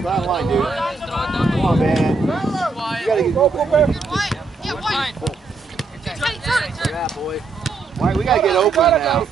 Try and line, dude. Come on, man. You gotta get go, go, go, Yeah, white. Cool. Okay. Look at that, boy. White, we gotta get open now.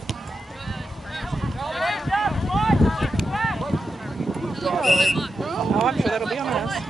Oh, I'm sure that'll be on us.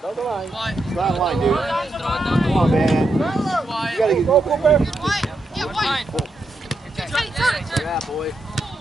Throw the line. Try and line, dude. Come on, man. You gotta get go, go, Yeah, white. Cool. Okay. Look at that, boy.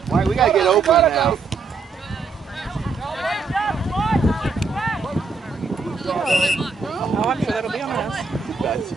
White, we gotta get open now. Oh, I'm sure that'll be on us.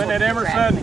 Win it, Emerson.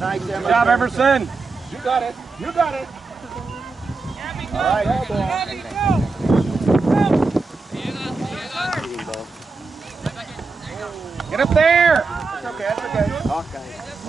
Nice, Good job, Emerson. You got it. You got it. All right. Get up there. That's okay. That's okay. Okay.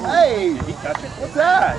Hey, what's that?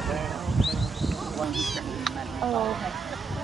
Oh, okay.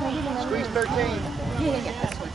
No, you didn't Squeeze 13. Yeah, yeah, yeah, that's what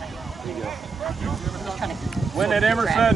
I'm trying. Win it, Emerson.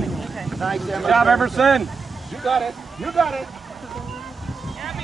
Nice, Emerson. Good job, Emerson. You got it. You got it.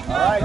All right.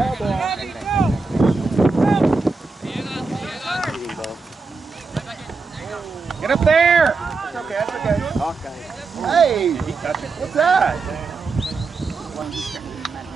Get up there. That's okay. That's okay. Okay. Hey, what's that?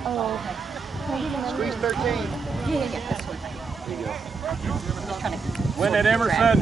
Oh, okay. No, you didn't Squeeze 13. Yeah, yeah, yeah, that's what I'm trying to. Win it, Emerson.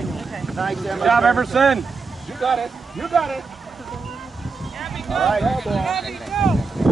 Nice, Emerson. Good job, Emerson. You got it. You got it. All right.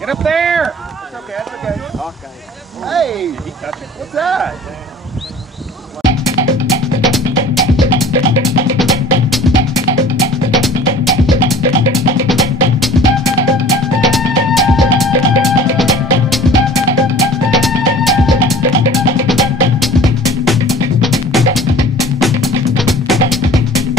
Get up there. That's okay. That's okay. Okay. Hey, he caught it what's that?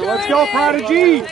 Ball, Ethan. Let's go, Prodigy.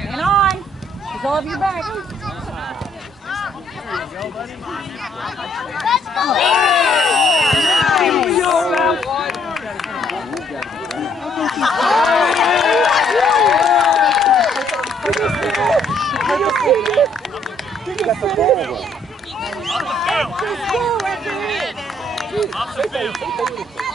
Hang on. He's all over your back.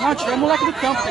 Não, tira moleque do campo.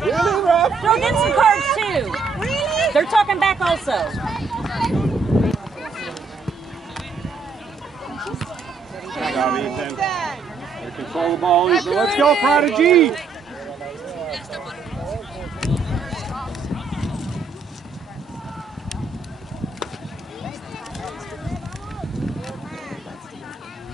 Really, ref? Throw them some cards too. They're talking back also. Job, Ethan. They control the ball, Ethan. Let's go, Prodigy.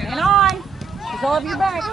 Hang on. He's all your back.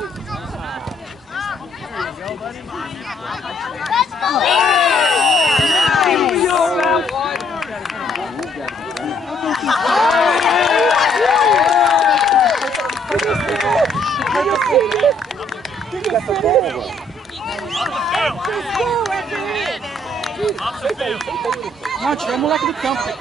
Campo.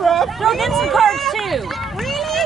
Ref? Throw them some cards too.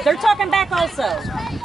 They're talking back also.